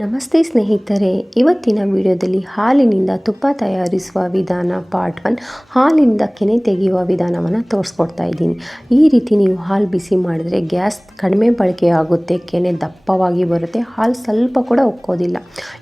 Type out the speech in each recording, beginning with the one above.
ನಮಸ್ತೆ ಸ್ನೇಹಿತರೆ, ಇವತ್ತಿನ ವಿಡಿಯೋದಲ್ಲಿ ಹಾಲಿನಿಂದ ತುಪ್ಪ ತಯಾರಿಸುವ ವಿಧಾನ ಪಾರ್ಟ್ ಒನ್ ಹಾಲಿನಿಂದ ಕೆನೆ ತೆಗೆಯುವ ವಿಧಾನವನ್ನು ತೋರಿಸ್ಕೊಡ್ತಾ ಇದ್ದೀನಿ. ಈ ರೀತಿ ನೀವು ಹಾಲು ಬಿಸಿ ಮಾಡಿದ್ರೆ ಗ್ಯಾಸ್ ಕಡಿಮೆ ಬಳಕೆ ಆಗುತ್ತೆ, ಕೆನೆ ದಪ್ಪವಾಗಿ ಬರುತ್ತೆ, ಹಾಲು ಸ್ವಲ್ಪ ಕೂಡ ಒಕ್ಕೋದಿಲ್ಲ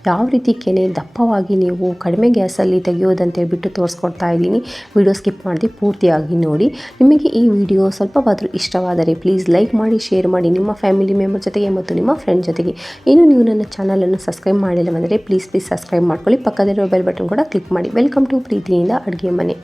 ಯಾವ ರೀತಿ ಕೆನೆ ದಪ್ಪವಾಗಿ ನೀವು ಕಡಿಮೆ ಗ್ಯಾಸಲ್ಲಿ ತೆಗೆಯೋದಂತ ಹೇಳ್ಬಿಟ್ಟು ತೋರಿಸ್ಕೊಡ್ತಾ ಇದ್ದೀನಿ. ವಿಡಿಯೋ ಸ್ಕಿಪ್ ಮಾಡಿ ಪೂರ್ತಿಯಾಗಿ ನೋಡಿ. ನಿಮಗೆ ಈ ವಿಡಿಯೋ ಸ್ವಲ್ಪವಾದರೂ ಇಷ್ಟವಾದರೆ ಪ್ಲೀಸ್ ಲೈಕ್ ಮಾಡಿ ಶೇರ್ ಮಾಡಿ ನಿಮ್ಮ ಫ್ಯಾಮಿಲಿ ಮೆಂಬರ್ ಜೊತೆಗೆ ಮತ್ತು ನಿಮ್ಮ ಫ್ರೆಂಡ್ ಜೊತೆಗೆ. ಇನ್ನು ನೀವು ನನ್ನ ಚಾನಲನ್ನು ಸಬ್ಸ್ಕ್ರೈಬ್ ಮಾಡಿಲ್ಲ ಬಂದರೆ ಪ್ಲೀಸ್ ಪ್ಲೀಸ್ ಸಬ್ಸ್ಕ್ರೈಬ್ ಮಾಡ್ಕೊಳ್ಳಿ. ಪಕ್ಕದಲ್ಲಿರೋ ಬೆಲ್ ಬಟನ್ ಕೂಡ ಕ್ಲಿಕ್ ಮಾಡಿ. ವೆಲ್ಕಮ್ ಟು ಪ್ರೀತಿಯಿಂದ ಅಡುಗೆ ಮನೆ.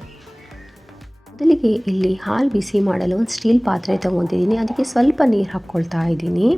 ಮೊದಲಿಗೆ ಇಲ್ಲಿ ಹಾಲು ಬಿಸಿ ಮಾಡಲು ಒಂದು ಸ್ಟೀಲ್ ಪಾತ್ರೆ ತೊಗೊತಿದ್ದೀನಿ ಅದಕ್ಕೆ ಸ್ವಲ್ಪ ನೀರು ಹಾಕ್ಕೊಳ್ತಾ ಇದ್ದೀನಿ.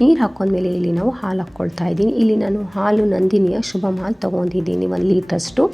ನೀರು ಹಾಕ್ಕೊಂಡ್ಮೇಲೆ ಇಲ್ಲಿ ನಾವು ಹಾಲು ಹಾಕ್ಕೊಳ್ತಾ ಇದ್ದೀನಿ. ಇಲ್ಲಿ ನಾನು ಹಾಲು ನಂದಿನಿಯ ಶುಭಮ್ ಹಾಲು ತೊಗೊಂಡಿದ್ದೀನಿ, ಒಂದು ಲೀಟ್ರಷ್ಟು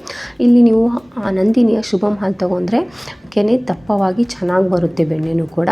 ಇಲ್ಲಿ ನೀವು ಆ ನಂದಿನಿಯ ಶುಭಮ್ ಹಾಲು ತೊಗೊಂಡ್ರೆ ಕೆನೆ ದಪ್ಪವಾಗಿ ಚೆನ್ನಾಗಿ ಬರುತ್ತೆ ಬೆಣ್ಣೆನೂ ಕೂಡ.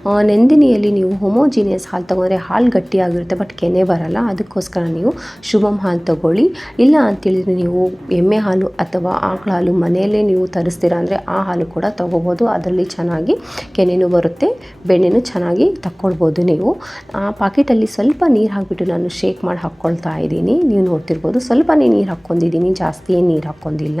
ನೆಂದಿನಿಯಲ್ಲಿ ನೀವು ಹೊಮೋಜಿನಿಯಸ್ ಹಾಲು ತೊಗೊಂಡ್ರೆ ಹಾಲು ಗಟ್ಟಿಯಾಗಿರುತ್ತೆ ಬಟ್ ಕೆನೆ ಬರಲ್ಲ. ಅದಕ್ಕೋಸ್ಕರ ನೀವು ಶುಭಮ್ ಹಾಲು ತೊಗೊಳ್ಳಿ. ಇಲ್ಲ ಅಂತೇಳಿದರೆ ನೀವು ಎಮ್ಮೆ ಹಾಲು ಅಥವಾ ಆಕಳ ಹಾಲು ಮನೆಯಲ್ಲೇ ನೀವು ತರಿಸ್ತೀರಾ ಅಂದರೆ ಆ ಹಾಲು ಕೂಡ ತೊಗೋಬೋದು. ಅದರಲ್ಲಿ ಚೆನ್ನಾಗಿ ಕೆನೆನೂ ಬರುತ್ತೆ, ಬೆಣ್ಣೆನೂ ಚೆನ್ನಾಗಿ ತಕ್ಕೊಳ್ಬೋದು ನೀವು. ಆ, ಪಾಕೆಟಲ್ಲಿ ಸ್ವಲ್ಪ ನೀರು ಹಾಕಿಬಿಟ್ಟು ನಾನು ಶೇಕ್ ಮಾಡಿ ಹಾಕ್ಕೊಳ್ತಾ ಇದ್ದೀನಿ. ನೀವು ನೋಡ್ತಿರ್ಬೋದು, ಸ್ವಲ್ಪನೇ ನೀರು ಹಾಕ್ಕೊಂಡಿದ್ದೀನಿ ಜಾಸ್ತಿ ನೀರು ಹಾಕ್ಕೊಂಡಿಲ್ಲ.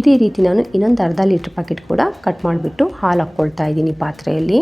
ಇದೇ ರೀತಿ ನಾನು ಇನ್ನೊಂದು ಅರ್ಧ ಲೀಟ್ರ್ ಪ್ಯಾಕೆಟ್ ಕೂಡ ಕಟ್ ಮಾಡಿಬಿಟ್ಟು ಹಾಲು ಹಾಕ್ಕೊಳ್ತಾ ಇದ್ದೀನಿ ಪಾತ್ರೆಯಲ್ಲಿ.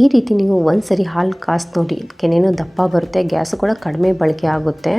ಈ ರೀತಿ ನೀವು ಒಂದು ಸರಿ ಹಾಲು ಕಾಸು ನೋಡಿ ಕೆನೆನೂ ದಪ್ಪ ಬರುತ್ತೆ, ಗ್ಯಾಸ್ ಕೂಡ ಕಡಿಮೆ ಬಳಕೆ ಆಗುತ್ತೆ.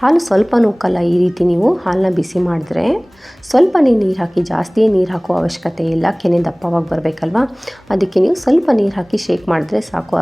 ಹಾಲು ಸ್ವಲ್ಪ ಉಕ್ಕಲ್ಲ ಈ ರೀತಿ ನೀವು ಹಾಲನ್ನ ಬಿಸಿ ಮಾಡಿದ್ರೆ. ಸ್ವಲ್ಪನೇ ನೀರು ಹಾಕಿ, ಜಾಸ್ತಿ ನೀರು ಹಾಕೋ ಅವಶ್ಯಕತೆ ಇಲ್ಲ, ಕೆನೆ ದಪ್ಪವಾಗಿ ಬರಬೇಕಲ್ವಾ? ಅದಕ್ಕೆ ನೀವು ಸ್ವಲ್ಪ ನೀರು ಹಾಕಿ ಶೇಕ್ ಮಾಡಿದ್ರೆ ಸಾಕು.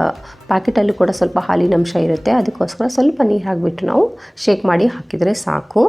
ಪ್ಯಾಕೆಟಲ್ಲೂ ಕೂಡ ಸ್ವಲ್ಪ ಹಾಲಿನ ಅಂಶ ಇರುತ್ತೆ, ಅದಕ್ಕೋಸ್ಕರ ಸ್ವಲ್ಪ ನೀರು ಹಾಕಿಬಿಟ್ಟು ನಾವು ಶೇಕ್ ಮಾಡಿ ಹಾಕಿದರೆ ಸಾಕು.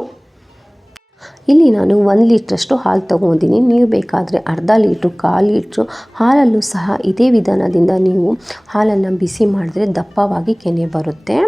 ಇಲ್ಲಿ ನಾನು ಒಂದು ಲೀಟ್ರಷ್ಟು ಹಾಲು ತೊಗೊಂಡಿದ್ದೀನಿ. ನೀವು ಬೇಕಾದರೆ ಅರ್ಧ ಲೀಟ್ರು, ಕಾಲು ಲೀಟ್ರು ಹಾಲಲ್ಲೂ ಸಹ ಇದೇ ವಿಧಾನದಿಂದ ನೀವು ಹಾಲನ್ನು ಬಿಸಿ ಮಾಡಿದ್ರೆ ದಪ್ಪವಾಗಿ ಕೆನೆ ಬರುತ್ತೆ.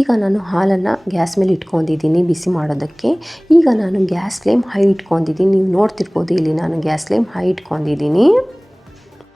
ಈಗ ನಾನು ಹಾಲನ್ನು ಗ್ಯಾಸ್ ಮೇಲೆ ಇಟ್ಕೊಂಡಿದ್ದೀನಿ ಬಿಸಿ ಮಾಡೋದಕ್ಕೆ. ಈಗ ನಾನು ಗ್ಯಾಸ್ ಫ್ಲೇಮ್ ಹೈ ಇಟ್ಕೊಂಡಿದ್ದೀನಿ. ನೀವು ನೋಡ್ತಿರ್ಬೋದು ಇಲ್ಲಿ ನಾನು ಗ್ಯಾಸ್ ಫ್ಲೇಮ್ ಹೈ ಇಟ್ಕೊಂಡಿದ್ದೀನಿ.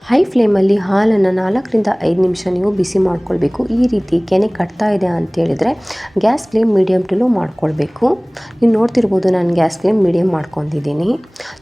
ಹೈ ಫ್ಲೇಮಲ್ಲಿ ಹಾಲನ್ನು ನಾಲ್ಕರಿಂದ ಐದು ನಿಮಿಷ ನೀವು ಬಿಸಿ ಮಾಡ್ಕೊಳ್ಬೇಕು. ಈ ರೀತಿ ಕೆನೆ ಕಟ್ತಾ ಇದೆ ಅಂತೇಳಿದರೆ gas flame medium to low ಮಾಡ್ಕೊಳ್ಬೇಕು. ನೀವು ನೋಡ್ತಿರ್ಬೋದು ನಾನು ಗ್ಯಾಸ್ ಫ್ಲೇಮ್ ಮೀಡಿಯಮ್ ಮಾಡ್ಕೊಂಡಿದ್ದೀನಿ.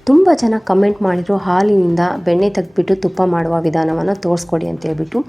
ತುಂಬ ಜನ ಕಮೆಂಟ್ ಮಾಡಿದ್ರು, ಹಾಲಿನಿಂದ ಬೆಣ್ಣೆ ತೆಗೆದ್ಬಿಟ್ಟು ತುಪ್ಪ ಮಾಡುವ ವಿಧಾನವನ್ನು ತೋರಿಸ್ಕೊಡಿ ಅಂತ ಹೇಳ್ಬಿಟ್ಟು.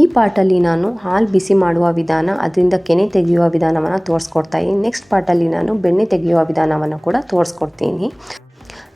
ಈ ಪಾರ್ಟಲ್ಲಿ ನಾನು ಹಾಲು ಬಿಸಿ ಮಾಡುವ ವಿಧಾನ, ಅದರಿಂದ ಕೆನೆ ತೆಗೆಯುವ ವಿಧಾನವನ್ನು ತೋರಿಸ್ಕೊಡ್ತಾ ಇದ್ದೀನಿ. ನೆಕ್ಸ್ಟ್ ಪಾರ್ಟಲ್ಲಿ ನಾನು ಬೆಣ್ಣೆ ತೆಗೆಯುವ ವಿಧಾನವನ್ನು ಕೂಡ ತೋರಿಸ್ಕೊಡ್ತೀನಿ.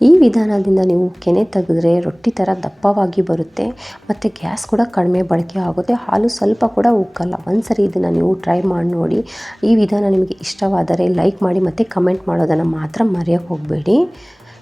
ಈ ವಿಧಾನದಿಂದ ನೀವು ಕೆನೆ ತೆಗೆದ್ರೆ ರೊಟ್ಟಿ ಥರ ದಪ್ಪವಾಗಿ ಬರುತ್ತೆ. ಮತ್ತು ಗ್ಯಾಸ್ ಕೂಡ ಕಡಿಮೆ ಬಳಕೆ ಆಗುತ್ತೆ. ಹಾಲು ಸ್ವಲ್ಪ ಕೂಡ ಉಕ್ಕಲ್ಲ. ಒಂದು ಸರಿ ಇದನ್ನು ನೀವು ಟ್ರೈ ಮಾಡಿ ನೋಡಿ. ಈ ವಿಧಾನ ನಿಮಗೆ ಇಷ್ಟವಾದರೆ ಲೈಕ್ ಮಾಡಿ ಮತ್ತು ಕಮೆಂಟ್ ಮಾಡೋದನ್ನು ಮಾತ್ರ ಮರೆಯೋಕ್ಕೆ ಹೋಗಬೇಡಿ.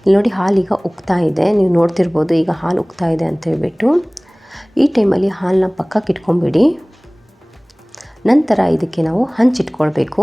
ಇಲ್ಲಿ ನೋಡಿ ಈಗ ಉಕ್ತಾ ಇದೆ. ನೀವು ನೋಡ್ತಿರ್ಬೋದು ಈಗ ಹಾಲು ಉಕ್ತಾ ಇದೆ ಅಂತ ಹೇಳ್ಬಿಟ್ಟು. ಈ ಟೈಮಲ್ಲಿ ಹಾಲನ್ನ ಪಕ್ಕಕ್ಕೆ ಇಟ್ಕೊಂಬಿಡಿ. ನಂತರ ಇದಕ್ಕೆ ನಾವು ಹಂಚಿಟ್ಕೊಳ್ಬೇಕು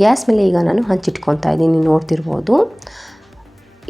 ಗ್ಯಾಸ್ ಮೇಲೆ ಈಗ ನಾನು ಹಂಚಿಟ್ಕೊತಾ ಇದ್ದೀನಿ. ನೋಡ್ತಿರ್ಬೋದು.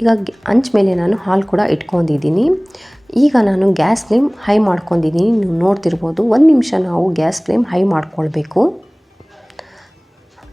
ಈಗ ಅಂಚ ಮೇಲೆ ನಾನು ಹಾಲು ಕೂಡ ಇಟ್ಕೊಂಡಿದ್ದೀನಿ. ಈಗ ನಾನು ಗ್ಯಾಸ್ ಫ್ಲೇಮ್ ಹೈ ಮಾಡ್ಕೊಂಡಿದ್ದೀನಿ. ನೀವು ನೋಡ್ತಿರ್ಬೋದು, ಒಂದು ನಿಮಿಷ ನಾವು ಗ್ಯಾಸ್ ಫ್ಲೇಮ್ ಹೈ ಮಾಡ್ಕೊಳ್ಬೇಕು.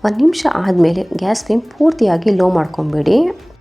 ಒಂದು ನಿಮಿಷ ಆದಮೇಲೆ ಗ್ಯಾಸ್ ಫ್ಲೇಮ್ ಪೂರ್ತಿಯಾಗಿ ಲೋ ಮಾಡ್ಕೊಬೇಡಿ.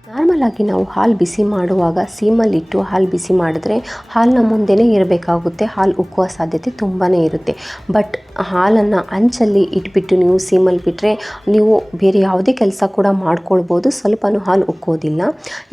ನಾರ್ಮಲಾಗಿ ನಾವು ಹಾಲು ಬಿಸಿ ಮಾಡುವಾಗ ಸೀಮಲ್ಲಿಟ್ಟು ಹಾಲು ಬಿಸಿ ಮಾಡಿದ್ರೆ ಹಾಲಿನ ಮುಂದೆನೇ ಇರಬೇಕಾಗುತ್ತೆ. ಹಾಲು ಉಕ್ಕುವ ಸಾಧ್ಯತೆ ತುಂಬಾ ಇರುತ್ತೆ. ಬಟ್ ಹಾಲನ್ನು ಅಂಚಲ್ಲಿ ಇಟ್ಬಿಟ್ಟು ನೀವು ಸೀಮಲ್ಲಿ ಬಿಟ್ಟರೆ ನೀವು ಬೇರೆ ಯಾವುದೇ ಕೆಲಸ ಕೂಡ ಮಾಡ್ಕೊಳ್ಬೋದು. ಸ್ವಲ್ಪನೂ ಹಾಲು ಉಕ್ಕೋದಿಲ್ಲ.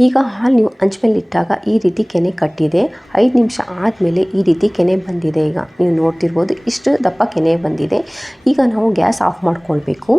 ಈಗ ಹಾಲು ನೀವು ಮೇಲೆ ಇಟ್ಟಾಗ ಈ ರೀತಿ ಕೆನೆ ಕಟ್ಟಿದೆ. ಐದು ನಿಮಿಷ ಆದಮೇಲೆ ಈ ರೀತಿ ಕೆನೆ ಬಂದಿದೆ ಈಗ. ನೀವು ನೋಡ್ತಿರ್ಬೋದು ಇಷ್ಟು ದಪ್ಪ ಕೆನೆ ಬಂದಿದೆ. ಈಗ ನಾವು ಗ್ಯಾಸ್ ಆಫ್ ಮಾಡ್ಕೊಳ್ಬೇಕು.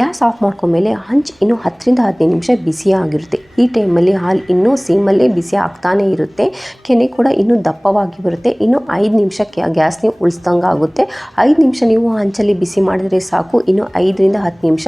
ಗ್ಯಾಸ್ ಆಫ್ ಮಾಡ್ಕೊಂಡ್ಮೇಲೆ ಹಂಚು ಇನ್ನೂ ಹತ್ತರಿಂದ ಹದಿನೈದು ನಿಮಿಷ ಬಿಸಿ ಆಗಿರುತ್ತೆ ಈ ಟೈಮಲ್ಲಿ ಹಾಲು ಇನ್ನೂ ಸೀಮಲ್ಲೇ ಬಿಸಿ ಆಗ್ತಾನೇ ಇರುತ್ತೆ. ಕೆನೆ ಕೂಡ ಇನ್ನೂ ದಪ್ಪವಾಗಿ ಬರುತ್ತೆ. ಇನ್ನು ಐದು ನಿಮಿಷಕ್ಕೆ ಗ್ಯಾಸ್ ನೀವು ಉಳಿಸ್ದಂಗೆ ಆಗುತ್ತೆ. ಐದು ನಿಮಿಷ ನೀವು ಹಂಚಲ್ಲಿ ಬಿಸಿ ಮಾಡಿದ್ರೆ ಸಾಕು. ಇನ್ನು ಐದರಿಂದ ಹತ್ತು ನಿಮಿಷ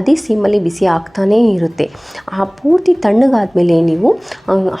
ಅದೇ ಸೀಮಲ್ಲಿ ಬಿಸಿ ಆಗ್ತಾನೇ ಇರುತ್ತೆ. ಆ ಪೂರ್ತಿ ತಣ್ಣಗಾದ್ಮೇಲೆ ನೀವು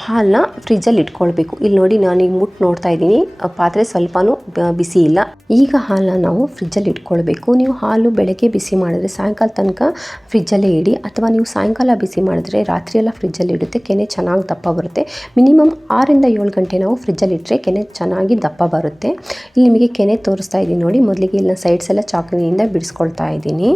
ಹಾಲನ್ನ ಫ್ರಿಜ್ಜಲ್ಲಿ ಇಟ್ಕೊಳ್ಬೇಕು. ಇಲ್ಲಿ ನೋಡಿ ನಾನು ಈಗ ಮುಟ್ಟು ನೋಡ್ತಾ ಇದ್ದೀನಿ. ಪಾತ್ರೆ ಸ್ವಲ್ಪನೂ ಬಿಸಿ ಇಲ್ಲ. ಈಗ ಹಾಲನ್ನ ನಾವು ಫ್ರಿಜ್ಜಲ್ಲಿ ಇಟ್ಕೊಳ್ಬೇಕು. ನೀವು ಹಾಲು ಬೆಳಗ್ಗೆ ಬಿಸಿ ಮಾಡಿದ್ರೆ ಸಾಯಂಕಾಲ ತನಕ ಫ್ರಿಜ್ಜಲ್ಲೇ ಇಡಿ. ಅಥವಾ ನೀವು ಸಾಯಂಕಾಲ ಬಿಸಿ ಮಾಡಿದ್ರೆ ರಾತ್ರಿ ಎಲ್ಲ ಫ್ರಿಜ್ಜಲ್ಲಿ ಇಡುತ್ತೆ, ಕೆನೆ ಚೆನ್ನಾಗಿ ದಪ್ಪ ಬರುತ್ತೆ. ಮಿನಿಮಮ್ ಆರಿಂದ ಏಳು ಗಂಟೆ ನಾವು ಫ್ರಿಜ್ಜಲ್ಲಿ ಇಟ್ಟರೆ ಕೆನೆ ಚೆನ್ನಾಗಿ ದಪ್ಪ ಬರುತ್ತೆ. ಇಲ್ಲಿ ನಿಮಗೆ ಕೆನೆ ತೋರಿಸ್ತಾ ಇದ್ದೀನಿ ನೋಡಿ, ಮೊದಲಿಗೆ ಇಲ್ಲಿನ ಸೈಡ್ಸ್ ಎಲ್ಲ ಚಾಕುವಿನಿಂದ ಬಿಡಿಸ್ಕೊಳ್ತಾ ಇದ್ದೀನಿ.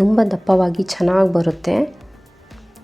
ತುಂಬ ದಪ್ಪವಾಗಿ ಚೆನ್ನಾಗಿ ಬರುತ್ತೆ.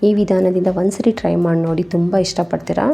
ಈ ವಿಧಾನದಿಂದ ಒಂದ್ಸರಿ ಟ್ರೈ ಮಾಡಿ ನೋಡಿ, ತುಂಬ ಇಷ್ಟಪಡ್ತೀರಾ?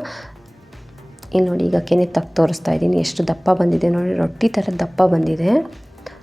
ಇಲ್ಲಿ ನೋಡಿ, ಈಗ ಕೆನೆ ತಕ್ಕ ತೋರಿಸ್ತಾ ಇದ್ದೀನಿ. ಎಷ್ಟು ದಪ್ಪ ಬಂದಿದೆ ನೋಡಿ, ರೊಟ್ಟಿ ಥರ ದಪ್ಪ ಬಂದಿದೆ.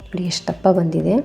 ನೋಡಿ, ಎಷ್ಟು ದಪ್ಪ ಬಂದಿದೆ.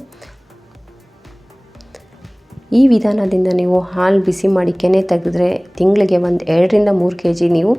ಈ ವಿಧಾನದಿಂದ ನೀವು ಹಾಲು ಬಿಸಿ ಮಾಡಿ ಕೆನೆ ತೆಗೆದ್ರೆ ತಿಂಗಳಿಗೆ ಒಂದು ಎರಡರಿಂದ ಮೂರು ಕೆ ಜಿ ನೀವು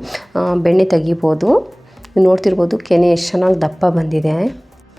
ಬೆಣ್ಣೆ ತೆಗಿಬೋದು. ನೋಡ್ತಿರ್ಬೋದು ಕೆನೆ ಎಷ್ಟು ಚೆನ್ನಾಗಿ ದಪ್ಪ ಬಂದಿದೆ.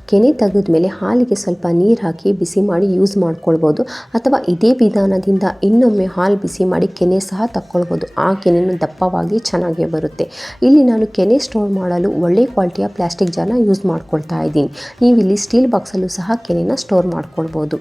ಕೆನೆ ತೆಗೆದ್ಮೇಲೆ ಹಾಲಿಗೆ ಸ್ವಲ್ಪ ನೀರು ಹಾಕಿ ಬಿಸಿ ಮಾಡಿ ಯೂಸ್ ಮಾಡ್ಕೊಳ್ಬೋದು. ಅಥವಾ ಇದೇ ವಿಧಾನದಿಂದ ಇನ್ನೊಮ್ಮೆ ಹಾಲು ಬಿಸಿ ಮಾಡಿ ಕೆನೆ ಸಹ ತಕ್ಕೊಳ್ಬೋದು. ಆ ಕೆನೆನೂ ದಪ್ಪವಾಗಿ ಚೆನ್ನಾಗೇ ಬರುತ್ತೆ. ಇಲ್ಲಿ ನಾನು ಕೆನೆ ಸ್ಟೋರ್ ಮಾಡಲು ಒಳ್ಳೆ ಕ್ವಾಲಿಟಿಯ ಪ್ಲಾಸ್ಟಿಕ್ ಜಾರ್ನ ಯೂಸ್ ಮಾಡ್ಕೊಳ್ತಾ ಇದ್ದೀನಿ. ನೀವು ಇಲ್ಲಿ ಸ್ಟೀಲ್ ಬಾಕ್ಸಲ್ಲೂ ಸಹ ಕೆನೆನ ಸ್ಟೋರ್ ಮಾಡ್ಕೊಳ್ಬೋದು.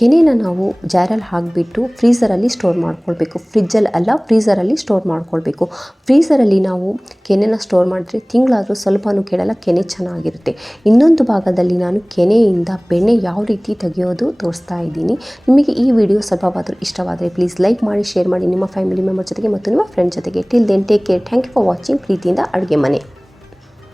ಕೆನೆನ ನಾವು ಜಾರಲ್ಲಿ ಹಾಕಿಬಿಟ್ಟು ಫ್ರೀಸರಲ್ಲಿ ಸ್ಟೋರ್ ಮಾಡ್ಕೊಳ್ಬೇಕು. ಫ್ರಿಜ್ಜಲ್ಲಿ ಅಲ್ಲ ಫ್ರೀಸರಲ್ಲಿ ಸ್ಟೋರ್ ಮಾಡ್ಕೊಳ್ಬೇಕು. ಫ್ರೀಸರಲ್ಲಿ ನಾವು ಕೆನೆನ ಸ್ಟೋರ್ ಮಾಡಿದ್ರೆ ತಿಂಗಳಾದರೂ ಸ್ವಲ್ಪನೂ ಕೆಡಲ್ಲ ಕೆನೆ ಚೆನ್ನಾಗಿರುತ್ತೆ. ಇನ್ನೊಂದು ಭಾಗದಲ್ಲಿ ನಾನು ಕೆನೆಯಿಂದ ಬೆಣ್ಣೆ ಯಾವ ರೀತಿ ತೆಗೆಯೋದು ತೋರಿಸ್ತಾ ಇದ್ದೀನಿ. ನಿಮಗೆ ಈ ವಿಡಿಯೋ ಸ್ವಲ್ಪವಾದರೂ ಇಷ್ಟವಾದರೆ ಪ್ಲೀಸ್ ಲೈಕ್ ಮಾಡಿ ಶೇರ್ ಮಾಡಿ ನಿಮ್ಮ ಫ್ಯಾಮಿಲಿ ಮೆಂಬರ್ ಜೊತೆಗೆ ಮತ್ತು ನಿಮ್ಮ ಫ್ರೆಂಡ್ ಜೊತೆಗೆ. Till then take care thank you for watching ಪ್ರೀತಿಯಿಂದ ಅಡುಗೆ ಮನೆ.